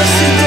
mercy.